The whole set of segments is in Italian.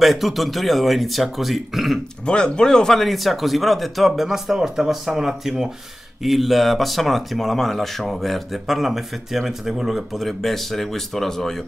Vabbè, tutto in teoria doveva iniziare così. Volevo farlo iniziare così, però ho detto, vabbè, ma stavolta passiamo un attimo il, passiamo un attimo la mano e lasciamo perdere. Parliamo effettivamente di quello che potrebbe essere questo rasoio.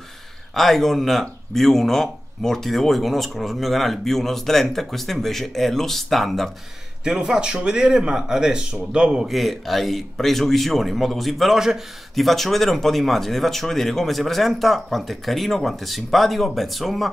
Icon B1, molti di voi conoscono sul mio canale il B1 Slant, e questo invece è lo standard. Te lo faccio vedere, ma adesso, dopo che hai preso visione in modo così veloce, ti faccio vedere un po' di immagini, ti faccio vedere come si presenta, quanto è carino, quanto è simpatico, beh insomma,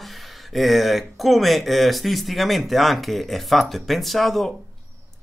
eh, come eh, stilisticamente anche è fatto e pensato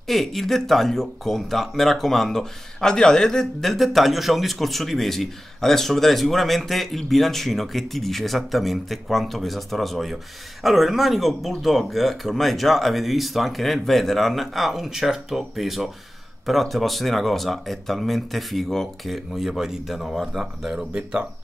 e il dettaglio conta, mi raccomando. Al di là del, del, dettaglio c'è un discorso di pesi. Adesso vedrai sicuramente il bilancino che ti dice esattamente quanto pesa sto rasoio. Allora, il manico Bulldog, che ormai già avete visto anche nel Veteran, ha un certo peso. Però ti posso dire una cosa, è talmente figo che non gli puoi dire no, guarda, dai robetta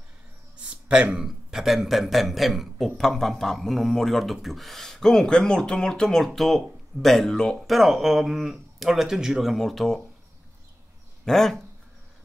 spam, pem pem pem pem o pam pam pam, non mi ricordo più. Comunque è molto molto molto bello, però um, ho letto in giro che è molto... Eh?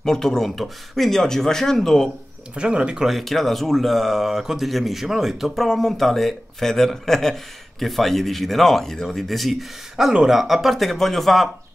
Molto pronto. Quindi oggi facendo, facendo una piccola chiacchierata sul, uh, con degli amici mi hanno detto prova a montare Feder. che fai? Gli decide no? Gli devo dire sì. Allora, a parte che voglio fare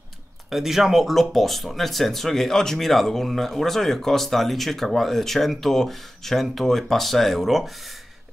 eh, diciamo l'opposto, nel senso che oggi mirato con un rasoio che costa all'incirca 100, 100 eh, e passa euro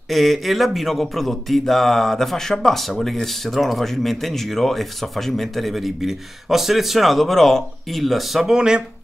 e, e l'abbino con prodotti da, da, fascia bassa, quelli che si trovano facilmente in giro e sono facilmente reperibili. Ho selezionato però il sapone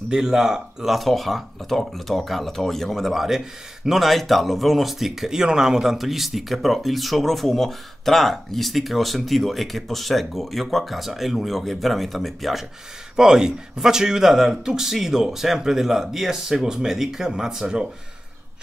della la toca, la, to, la toca, la toglia, come da pare, non ha il tallo, è uno stick. Io non amo tanto gli stick, però il suo profumo tra gli stick che ho sentito e che posseggo io qua a casa è l'unico che veramente a me piace. Poi mi faccio aiutare dal tuxedo, sempre della DS Cosmetic, mazza c'ho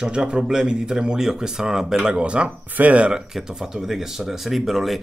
ho già problemi di tremolio e questa non è una bella cosa. Feder, che ti ho fatto vedere che sarebbero le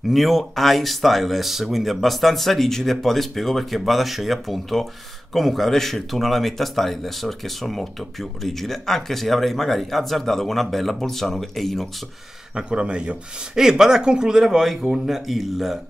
New Eye Styleless, quindi abbastanza rigide, e poi ti spiego perché vado a scegliere appunto, comunque avrei scelto una lametta styleless perché sono molto più rigide, anche se avrei magari azzardato con una bella Bolzano è inox, ancora meglio. E vado a concludere poi con il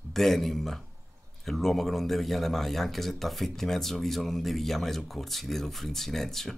denim è l'uomo che non deve chiamare mai, anche se ti affetti mezzo viso non devi chiamare soccorsi, devi soffrire in silenzio.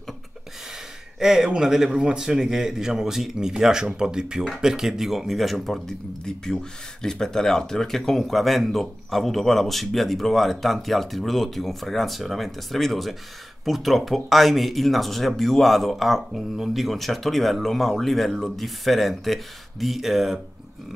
È una delle profumazioni che, diciamo così, mi piace un po' di più. Perché dico mi piace un po' di, di, più rispetto alle altre? Perché comunque avendo avuto poi la possibilità di provare tanti altri prodotti con fragranze veramente strepitose, purtroppo, ahimè, il naso si è abituato a un, non dico un certo livello, ma a un livello differente di... Eh,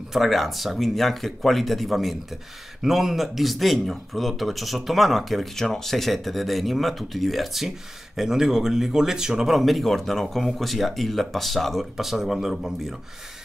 fragranza, quindi anche qualitativamente. Non disdegno il prodotto che ho sotto mano, anche perché ce n'ho 6-7 dei denim, tutti diversi. Eh, non dico che li colleziono, però mi ricordano comunque sia il passato, il passato quando ero bambino.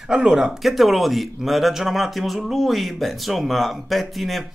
Allora, che te volevo dire? Ragioniamo un attimo su lui. Beh, insomma, pettine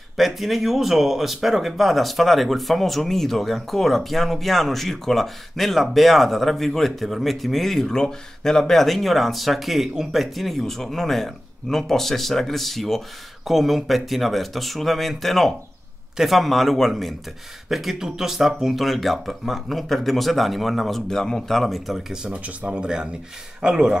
pettine chiuso, spero che vada a sfatare quel famoso mito che ancora piano piano circola nella beata, tra virgolette, permettimi di dirlo, nella beata ignoranza che un pettine chiuso non, è, non possa essere aggressivo come un pettine aperto, assolutamente no. Te fa male ugualmente perché tutto sta appunto nel gap. Ma non perdiamo se d'animo, andiamo subito a montare la metta perché sennò ci stiamo tre anni. Allora,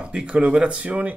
piccole operazioni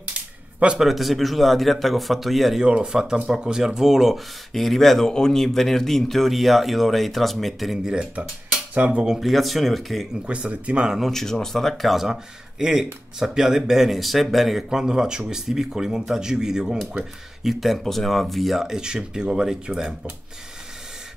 poi spero che ti sia piaciuta la diretta che ho fatto ieri, io l'ho fatta un po' così al volo e ripeto, ogni venerdì in teoria io dovrei trasmettere in diretta, salvo complicazioni perché in questa settimana non ci sono stato a casa e sappiate bene, sai bene che quando faccio questi piccoli montaggi video comunque il tempo se ne va via e ci impiego parecchio tempo.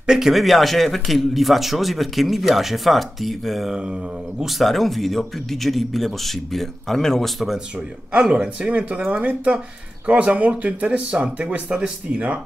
Perché mi piace, perché li faccio così? Perché mi piace farti eh, gustare un video più digeribile possibile, almeno questo penso io. Allora, inserimento della lametta, cosa molto interessante, questa testina,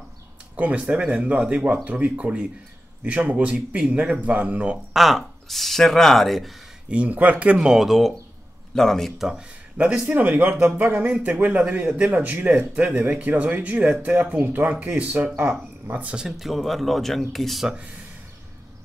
come stai vedendo, ha dei quattro piccoli, diciamo così, pin che vanno a serrare in qualche modo la lametta. La testina mi ricorda vagamente quella delle, della Gillette, dei vecchi rasoi Gillette, e appunto anch'essa ha mazza senti come parlo oggi anch'essa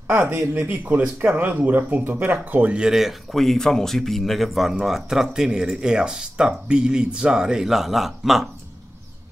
ha delle piccole scanalature appunto per accogliere quei famosi pin che vanno a trattenere e a stabilizzare la lama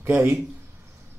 ok?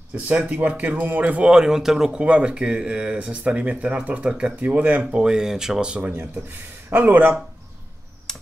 se senti qualche rumore fuori non ti preoccupare perché eh, se sta rimettendo un'altra volta il cattivo tempo e non ci posso fare niente allora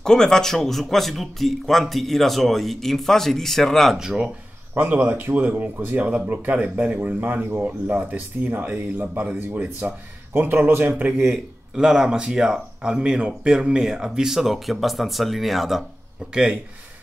come faccio su quasi tutti quanti i rasoi in fase di serraggio quando vado a chiudere comunque sia vado a bloccare bene con il manico la testina e la barra di sicurezza controllo sempre che la lama sia almeno per me a vista d'occhio abbastanza allineata ok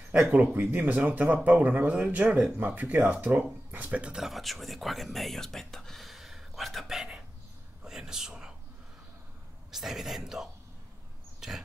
Eccolo qui, dimmi se non ti fa paura una cosa del genere, ma più che altro... Aspetta, te la faccio vedere qua che è meglio, aspetta. Guarda bene, non dire a nessuno. Stai vedendo? Cioè,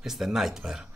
questa è Nightmare.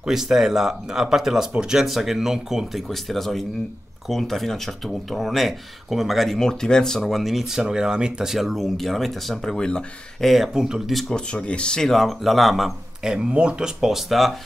Questa è la... a parte la sporgenza che non conta in questi rasoi, conta fino a un certo punto, non è come magari molti pensano quando iniziano che la lametta si allunghi, la lametta è sempre quella. È appunto il discorso che se la, la lama è molto esposta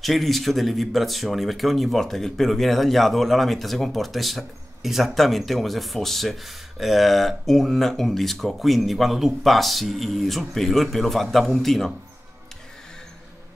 c'è il rischio delle vibrazioni perché ogni volta che il pelo viene tagliato la lametta si comporta es- esattamente come se fosse eh, un, un, disco quindi quando tu passi i, sul pelo il pelo fa da puntino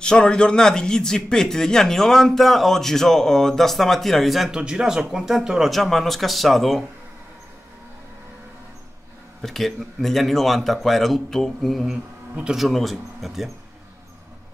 sono ritornati gli zippetti degli anni 90 oggi so oh, da stamattina che li sento girare sono contento però già mi hanno scassato perché negli anni 90 qua era tutto, un, tutto il giorno così Metti, eh.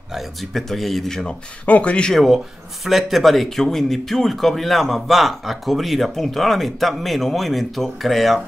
Dai, un zippetto che gli dice no. Comunque dicevo, flette parecchio, quindi più il coprilama va a coprire appunto la lametta, meno movimento crea.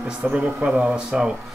Questa proprio qua la passavo.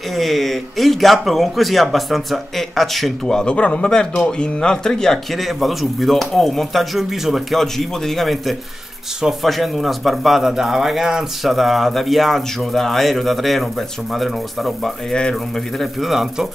E, e, il gap comunque sia abbastanza è accentuato. Però non mi perdo in altre chiacchiere e vado subito. Oh, montaggio in viso perché oggi ipoteticamente sto facendo una sbarbata da vacanza, da, da viaggio, da aereo, da treno. Beh, insomma, treno, sta roba e aereo non mi fiderei più da tanto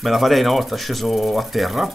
me la farei una volta sceso a terra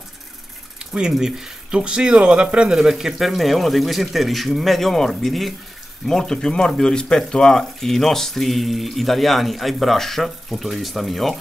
quindi Tuxedo lo vado a prendere perché per me è uno dei quei sintetici medio morbidi molto più morbido rispetto ai nostri italiani ai brush punto di vista mio.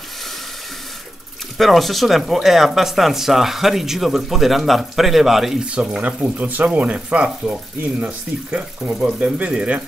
Però allo stesso tempo è abbastanza rigido per poter andare a prelevare il sapone appunto un sapone fatto in stick come puoi ben vedere.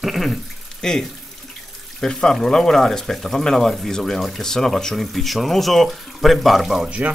E per farlo lavorare aspetta fammi lavare il viso prima perché sennò faccio un impiccio. Non uso pre-barba oggi eh.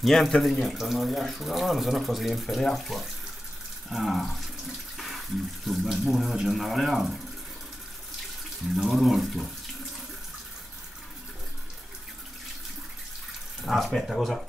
Niente di niente non gli asciugamano sennò cosa riempie di acqua. Ah il barbone oggi andava levato andava tolto. Ah, aspetta cosa?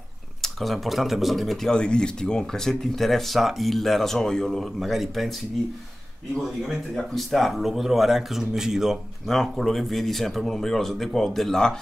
Cosa importante mi sono dimenticato di dirti. Comunque se ti interessa il rasoio lo, magari pensi di ipoteticamente di acquistarlo lo puoi trovare anche sul mio sito no? quello che vedi sempre non mi ricordo se è qua o di là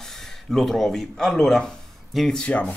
lo trovi. Allora iniziamo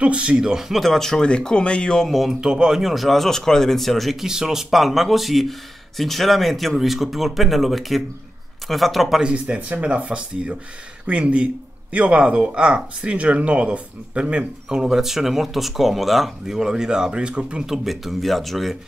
Tuxedo, ora ti faccio vedere come io monto, poi ognuno ha la sua scuola di pensiero, c'è chi se lo spalma così, sinceramente io preferisco più col pennello perché mi fa troppa resistenza e mi dà fastidio. Quindi io vado a stringere il nodo, per me è un'operazione molto scomoda, dico la verità, preferisco più un tubetto in viaggio che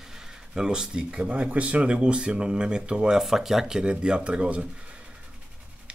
nello stick, ma è questione dei gusti, io non mi metto poi a fare chiacchiere di altre cose.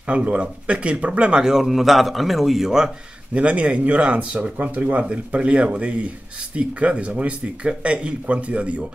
Allora, perché il problema che ho notato, almeno io, eh, nella mia ignoranza per quanto riguarda il prelievo dei stick, dei saponi stick, è il quantitativo.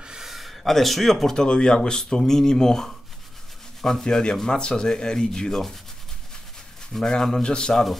Adesso io ho portato via questo minimo quantitativo, ammazza se è rigido, sembra che hanno ingessato.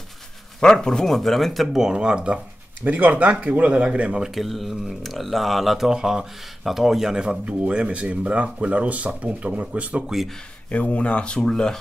Però il profumo è veramente buono, guarda. Mi ricorda anche quello della crema perché la, la, toha, la toia ne fa due, mi sembra. Quella rossa, appunto, come questo qui, e una sul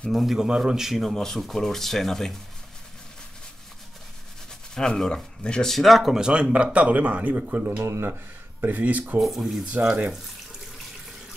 non dico marroncino, ma sul color senape. Allora, necessità, come sono imbrattato le mani, per quello non preferisco utilizzare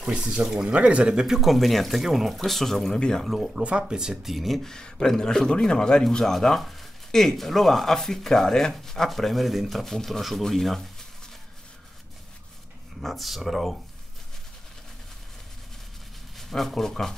questi saponi. Magari sarebbe più conveniente che uno questo sapone lo, lo fa a pezzettini, prende una ciotolina magari usata e lo va a ficcare a premere dentro appunto una ciotolina. Mazza però. Eccolo qua.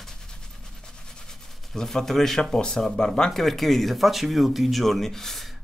Ha fatto crescere apposta la barba? Anche perché vedi se faccio i video tutti i giorni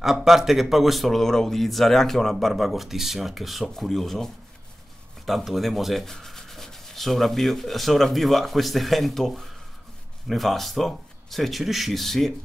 a parte che poi questo lo dovrò utilizzare anche con una barba cortissima perché sono curioso tanto vediamo se sopravvivo, sopravvivo a questo evento nefasto se ci riuscissi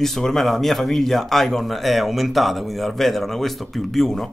visto che ormai la mia famiglia Icon è aumentata, quindi dal veteran questo più il B1,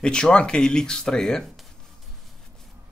e c'ho anche l'X3,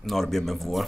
no il BMW.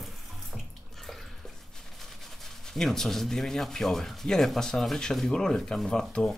Io non so se deve venire a piovere. Ieri è passata una freccia tricolore perché hanno fatto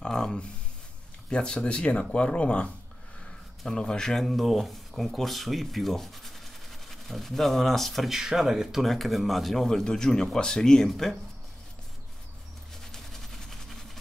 a um, Piazza de Siena qua a Roma, stanno facendo concorso ippico. Ha dato una sfrecciata che tu neanche ti immagini, no? per il 2 giugno qua si riempie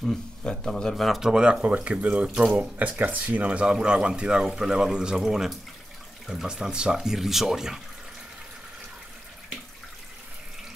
Mm, aspetta, mi serve un altro po' di acqua perché vedo che proprio è scarsina, mi sa pure la quantità che ho prelevato di sapone, è abbastanza irrisoria.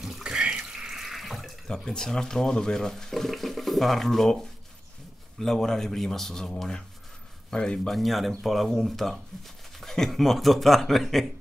Ok, da pensare un altro modo per farlo lavorare prima sto sapone. magari bagnare un po' la punta in modo tale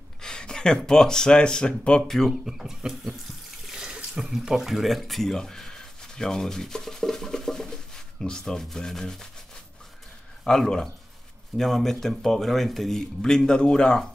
che possa essere un po' più un po' più reattiva diciamo così. Non sto bene. Allora andiamo a mettere un po' veramente di blindatura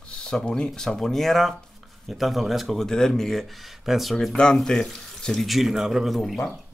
saponi, saponiera ogni tanto me ne esco con dei termini che penso che Dante si rigiri nella propria tomba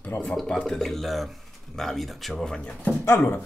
però fa parte del, della vita non ce può fare niente. Allora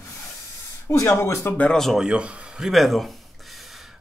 usiamo questo bel rasoio. Ripeto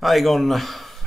Icon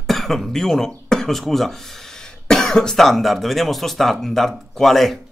B1 scusa standard. Vediamo sto standard qual è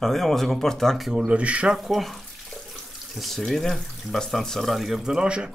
allora, vediamo se comporta anche con il risciacquo se si vede abbastanza pratico e veloce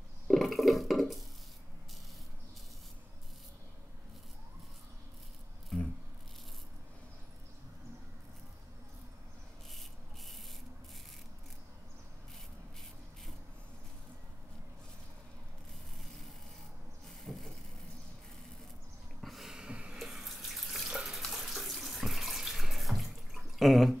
Mm.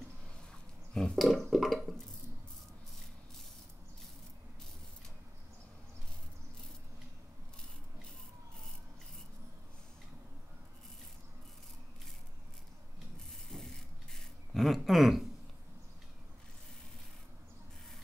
Mm.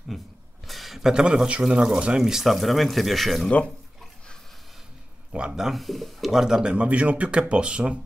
Mm. Aspetta, ora ti faccio vedere una cosa, eh? mi sta veramente piacendo. Guarda, guarda bene, ma avvicino più che posso.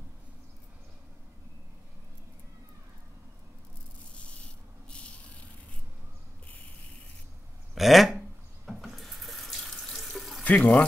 Eh? Figo, eh?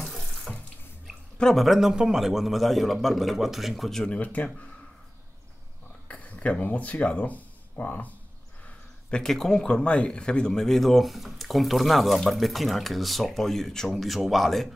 Però mi prende un po' male quando mi taglio la barba da 4-5 giorni perché... Che mi ha mozzicato? Qua? Perché comunque ormai, capito, mi vedo contornato da barbettina anche se so poi ho un viso ovale.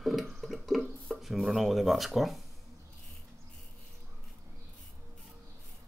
Sembra un uovo di Pasqua.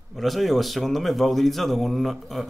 Un rasoio che secondo me va utilizzato con eh,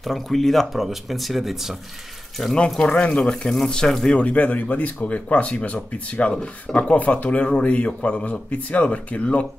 tranquillità proprio, spensieratezza cioè non correndo perché non serve, io ripeto, ribadisco che qua sì mi sono pizzicato, ma qua ho fatto l'errore io qua mi sono pizzicato perché l'ho,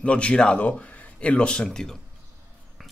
l'ho girato e l'ho sentito.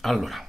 Allora.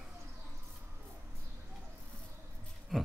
Mm.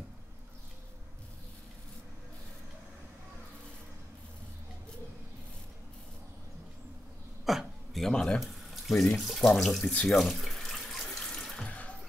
Eh, mica male, eh? Vedi? Qua mi sono pizzicato.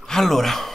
Allora.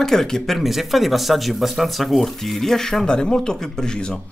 Anche perché per me se fai dei passaggi abbastanza corti riesci ad andare molto più preciso.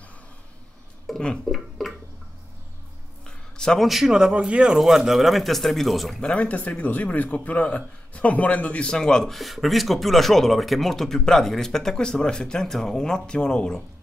Mm. Saponcino da pochi euro, guarda, veramente strepitoso, veramente strepitoso. Io preferisco più la... sto morendo di sanguato. Preferisco più la ciotola perché è molto più pratica rispetto a questo, però effettivamente è un ottimo lavoro.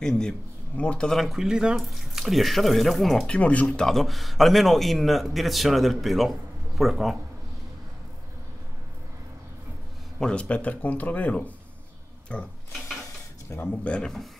Quindi molta tranquillità. Riesce ad avere un ottimo risultato almeno in direzione del pelo. Pure qua. Ora aspetta il contropelo. Ah, speriamo bene.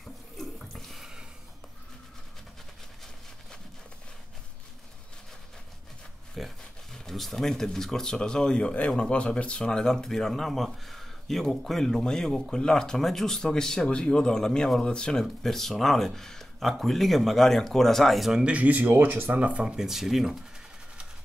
Okay. giustamente il discorso rasoio è una cosa personale. Tanti diranno no, ma io con quello, ma io con quell'altro, ma è giusto che sia così, io do la mia valutazione personale a quelli che magari ancora, sai, sono indecisi o ci stanno a fare un pensierino.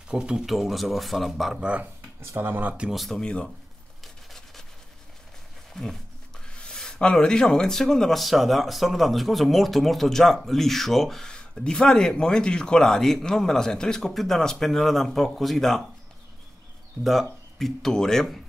Con tutto uno si può fare la barba, eh. Sfadiamo un attimo sto mito. Mm. Allora, diciamo che in seconda passata sto notando, siccome sono molto molto già liscio, di fare movimenti circolari non me la sento, riesco più da una spennellata un po' così da, da pittore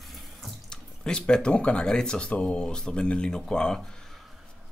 rispetto comunque a una carezza sto, sto pennellino qua.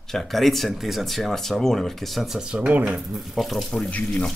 Cioè carezza intesa insieme al sapone perché senza il sapone è un po' troppo rigidino.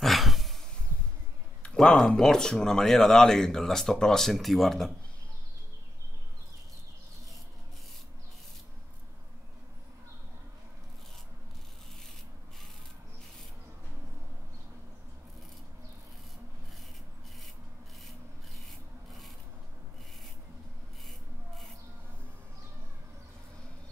Ah. qua mi morso in una maniera tale che la sto proprio a sentire guarda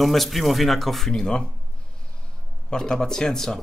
Non mi esprimo fino a che ho finito, eh. Porta pazienza.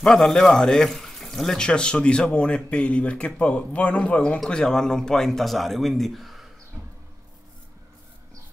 Vado a levare l'eccesso di sapone e peli perché poi voi non vuoi comunque sia vanno un po' a intasare quindi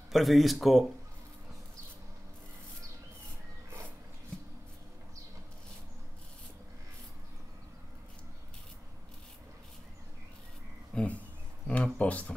preferisco mm, a posto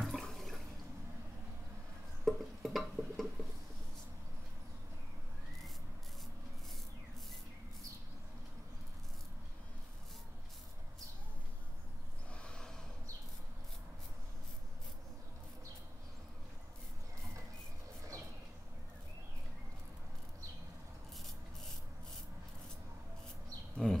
Mm.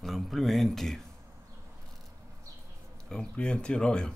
Complimenti. Complimenti proprio.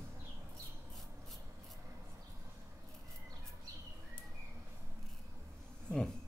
Mm.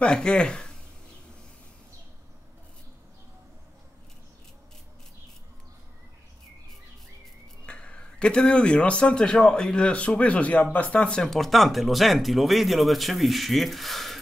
Beh, che... Che te devo dire, nonostante ciò il suo peso sia abbastanza importante, lo senti, lo vedi e lo percepisci,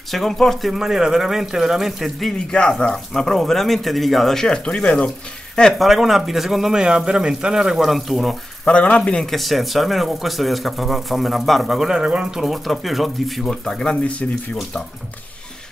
si comporta in maniera veramente, veramente delicata, ma proprio veramente delicata. Certo, ripeto, è paragonabile secondo me a veramente un R41. Paragonabile in che senso? Almeno con questo riesco a farmi una barba, con l'R41 purtroppo io ho difficoltà, grandissime difficoltà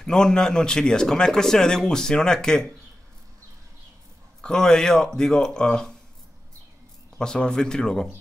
non, non ci riesco. Ma è questione dei gusti, non è che come io dico uh, passo dal ventriloquo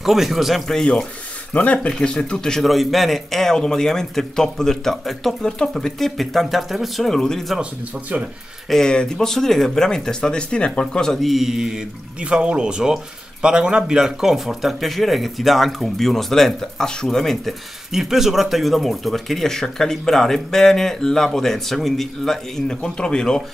come dico sempre io non è perché se tu te ci trovi bene è automaticamente il top del top è il top del top per te e per tante altre persone che lo utilizzano a soddisfazione e ti posso dire che veramente sta testina è qualcosa di, di favoloso paragonabile al comfort e al piacere che ti dà anche un B1 slant, assolutamente. Il peso però ti aiuta molto perché riesce a calibrare bene la potenza, quindi in contropelo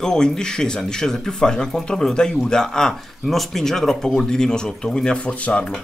o in discesa, in discesa è più facile, ma in contropelo ti aiuta a non spingere troppo col ditino sotto, quindi a forzarlo.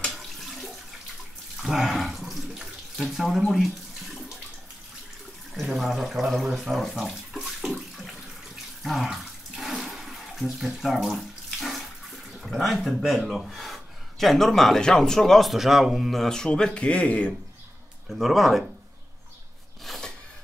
Ah, pensavo di morire. Vedete, me la so cavata pure stavolta. Ah, che spettacolo veramente bello. Cioè, è normale, ha un suo costo, ha un suo perché. È normale.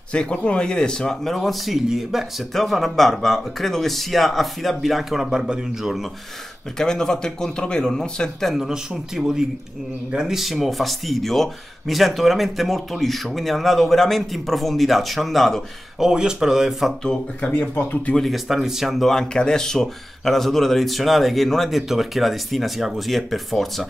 Se qualcuno mi chiedesse, ma me lo consigli? Beh, se te lo fa una barba, credo che sia affidabile anche una barba di un giorno perché avendo fatto il contropelo, non sentendo nessun tipo di mm, grandissimo fastidio, mi sento veramente molto liscio, quindi è andato veramente in profondità, ci è andato. Oh, io spero di aver fatto capire un po' a tutti quelli che stanno iniziando anche adesso la rasatura tradizionale che non è detto perché la testina sia così e per forza.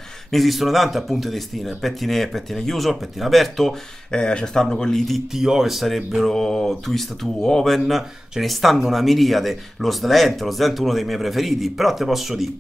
Ne esistono tante appunto testine, il pettine, pettine chiuso, il pettine aperto, eh, ci stanno quelli TTO che sarebbero twist to open, ce ne stanno una miriade, lo slant, lo slant è uno dei miei preferiti, però te posso dire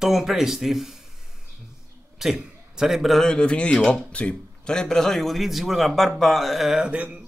Lo compreresti? Sì. Sarebbe rasoio definitivo? Sì. Sarebbe rasoio che utilizzi pure una barba eh, de,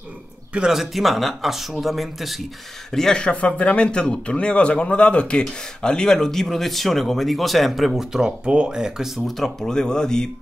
più della settimana? Assolutamente sì. Riesce a fare veramente tutto. L'unica cosa che ho notato è che a livello di protezione, come dico sempre, purtroppo, eh, questo purtroppo lo devo da dire,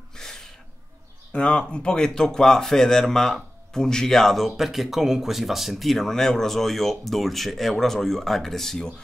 no, un pochetto qua Feder, ma pungicato, perché comunque si fa sentire, non è un rasoio dolce, è un rasoio aggressivo.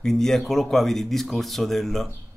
Quindi eccolo qua, vedi il discorso del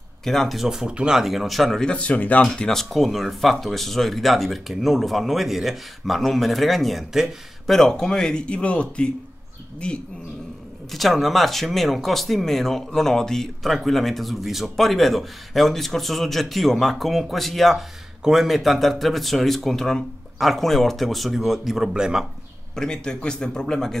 che tanti sono fortunati che non hanno irritazioni, tanti nascondono il fatto che si sono irritati perché non lo fanno vedere, ma non me ne frega niente, però come vedi i prodotti di, mm, che hanno una marcia in meno, un costo in meno, lo noti tranquillamente sul viso. Poi ripeto, è un discorso soggettivo, ma comunque sia, come me tante altre persone riscontrano alcune volte questo tipo di problema premetto che questo è un problema che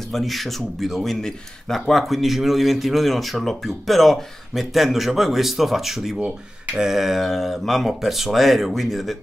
svanisce subito, quindi da qua a 15 minuti, 20 minuti non ce l'ho più, però mettendoci poi questo faccio tipo, eh, mamma ho perso l'aereo, quindi te,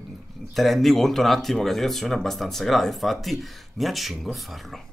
te rendi conto un attimo che la situazione è abbastanza grave, infatti mi accingo a farlo.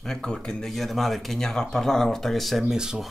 Ecco perché ne chiede ma perché ne fa parlare una volta che si è messo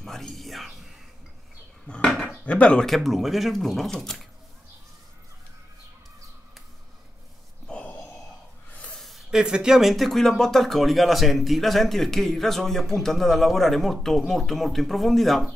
Maria. È bello perché è blu, mi piace il blu, non lo so perché. Oh. Effettivamente qui la botta alcolica la senti, la senti perché il rasoio appunto è andato a lavorare molto molto molto in profondità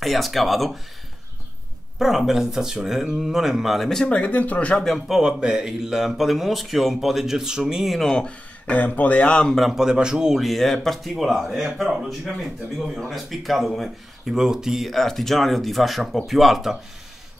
e ha scavato. Però è una bella sensazione, non è male. Mi sembra che dentro ci abbia un po', vabbè, il, un po' di muschio, un po' di gelsomino, eh, un po' di ambra, un po' di paciuli, è particolare, eh? però logicamente, amico mio, non è spiccato come i prodotti artigianali o di fascia un po' più alta,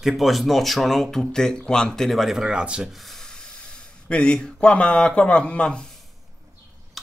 che poi snocciolano tutte quante le varie fragranze. Vedi? Qua ma qua ma, ma,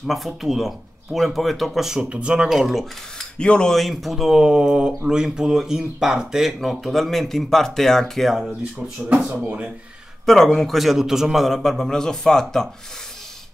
ma fottuto, pure un pochetto qua sotto, zona collo. Io lo imputo, lo imputo in parte, non totalmente, in parte anche al discorso del sapone. Però comunque sia tutto sommato una barba me la so fatta.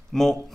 Mo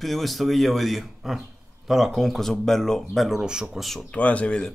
più di questo che io vedi. Eh. Però comunque sono bello, bello rosso qua sotto, eh, si vede.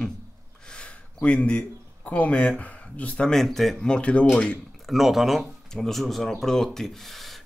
Mm. Quindi, come giustamente molti di voi notano, quando usano prodotti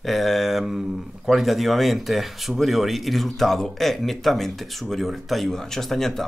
ehm, qualitativamente superiori, il risultato è nettamente superiore. Ti aiuta, c'è sta niente.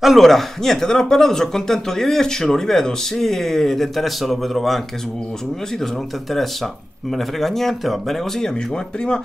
Allora, niente, te ne ho parlato, sono contento di avercelo, ripeto, se ti interessa lo puoi trovare anche su, sul mio sito, se non ti interessa me ne frega niente, va bene così, amici come prima.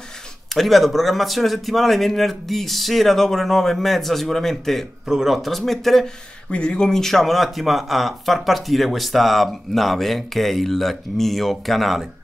Ripeto, programmazione settimanale venerdì sera dopo le nove e mezza sicuramente proverò a trasmettere, quindi ricominciamo un attimo a far partire questa nave che è il mio canale.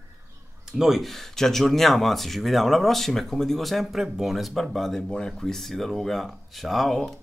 Noi ci aggiorniamo, anzi ci vediamo alla prossima e come dico sempre, buone sbarbate e buoni acquisti da Luca. Ciao!